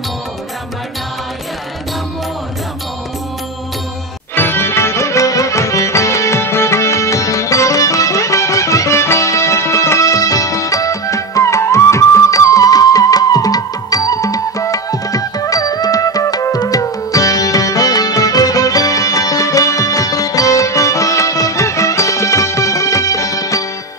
namora, mas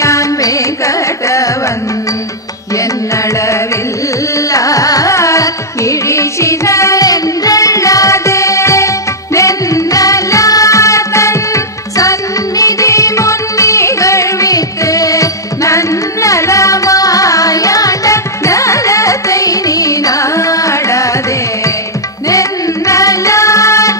யான் மேங்கட வந்த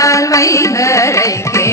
மனத்தால் வைகரைக்கே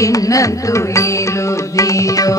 இன்னம் துயிலுதியோ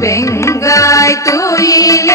பெங்காய் துயில்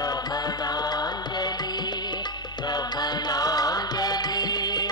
बला जना जी